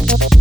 you